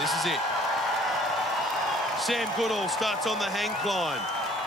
This is it. Sam Goodall starts on the hang climb.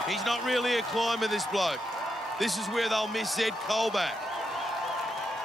He's not really a climber, this bloke. This is where they'll miss Zeb Colback.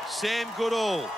Sam Goodall.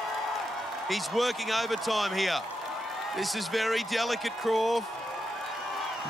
He's working overtime here. This is very delicate, Croft.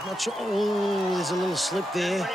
Not sure. Oh, there's a little slip there.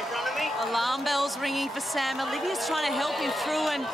Alarm bells ringing for Sam. Olivia's trying to help him through and...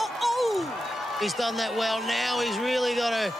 Oh, oh! He's done that well. Now he's really got to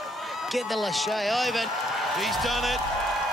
get the Lachey over. He's done it.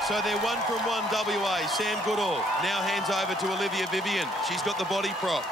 So they're one from one, WA. Sam Goodall now hands over to Olivia Vivian. She's got the body prop.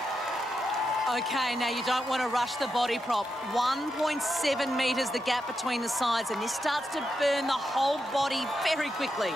Okay, now you don't want to rush the body prop. 1.7 metres the gap between the sides, and this starts to burn the whole body very quickly.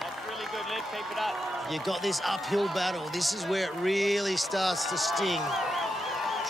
That's really good, Liv. Keep it up. You got this uphill battle. This is where it really starts to sting.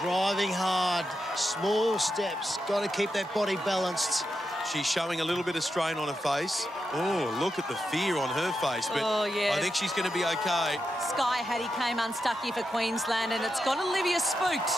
Driving hard, small steps. Got to keep that body balanced. She's showing a little bit of strain on her face. Oh, look at the fear on her face. But Oh, yeah. I think she's going to be okay. Sky Hattie came unstuck here for Queensland, and it's got Olivia spooked.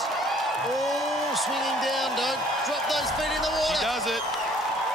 Oh, swinging down. Don't drop those feet in the water. She water. does it.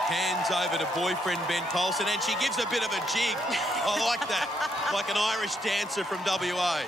Hands over to boyfriend Ben Polson, and she gives a bit of a jig. I like that. Like an Irish dancer from WA.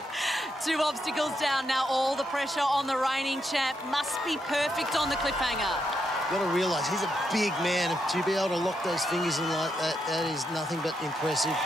Two obstacles down now. All the pressure on the reigning champ. Must be perfect on the cliffhanger. Got to realise he's a big man. To be able to lock those fingers in like that, that is nothing but impressive.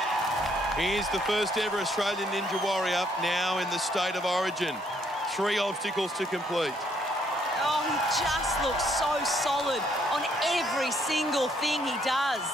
He is the first ever Australian Ninja Warrior now in the state of origin. Three obstacles to complete. Oh, he just looks so solid on every single thing he does.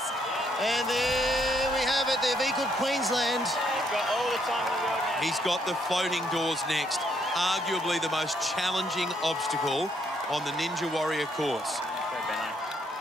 And there we have it. They've equalled Queensland. He's got all the time in the world now. He's got the floating doors next, arguably the most challenging obstacle on the Ninja Warrior course.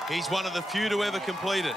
Go, Benno. He's one of the few to ever complete it.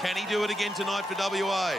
Can he do it again tonight for WA?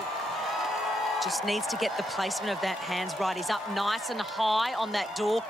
Just needs to get the placement of that hands right. He's up nice and high on that door.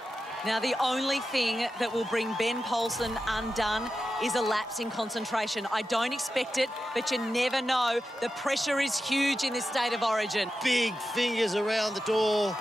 Now, the only thing that will bring Ben Polson undone is a lapse in concentration. I don't expect it, but you never know. The pressure is huge in this state of origin. Big fingers around the door.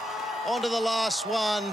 Onto the last one.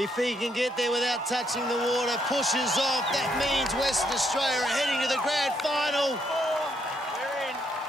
If he can get there without touching the water, pushes off. That means Western Australia are heading to the grand final.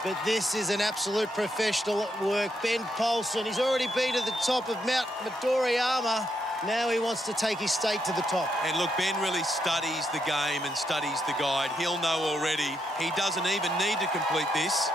But this is an absolute professional at work. Ben Polson, he's already been to the top of Mount Midoriyama. Now he wants to take his state to the top. And look, Ben really studies the game and studies the guide. He'll know already. He doesn't even need to complete this,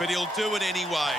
but he'll do it anyway.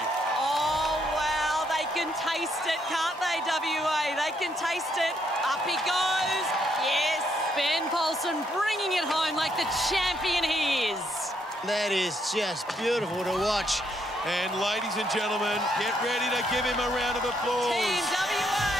Wow, they can taste it, can't they, WA? They can taste it. Up he goes. Yes, Ben Polson bringing it home like the champion he is. That is just beautiful to watch. And ladies and gentlemen, get ready to give him a round of applause. Team WA.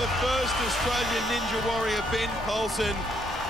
The first Australian Ninja Warrior, Ben Polson,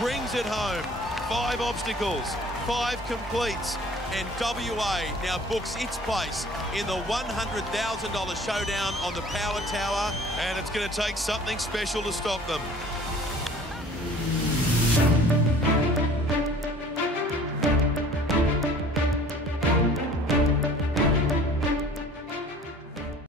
brings it home. Five obstacles, five completes, and WA now books its place in the $100,000 showdown on the Power Tower, and it's going to take something special to stop them.